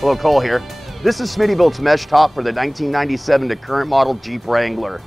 Hello, Cole here. This is Smittybilt's mesh top for the 1997 to current model Jeep Wrangler.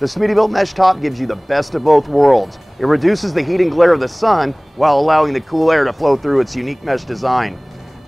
The Smittybilt mesh top gives you the best of both worlds. It reduces the heat and glare of the sun while allowing the cool air to flow through its unique mesh design.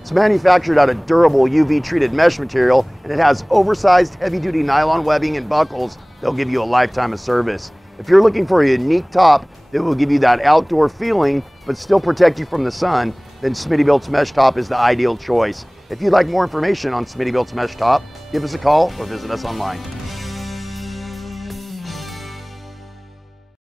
It's manufactured out of durable UV treated mesh material and it has oversized heavy duty nylon webbing and buckles that'll give you a lifetime of service. If you're looking for a unique top that will give you that outdoor feeling but still protect you from the sun, then Smittybilt's mesh top is the ideal choice. If you'd like more information on Smittybilt's mesh top, give us a call or visit us online.